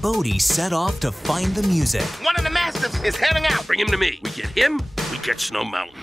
Bodi set off to find the music. One of the masters is heading out. Bring him to me. We get him, we get Snow Mountain.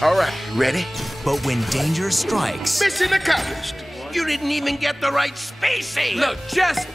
All right, ready? But when danger strikes, Mission accomplished. You didn't even get the right species. Look, just.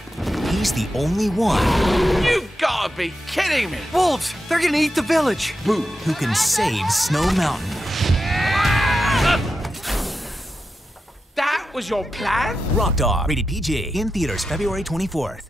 he's the only one You've gotta be kidding me! Wolves! They're gonna eat the village! Boo. who can save Snow Mountain. That was your plan? Rock Dog, rated PG, in theaters February 24th.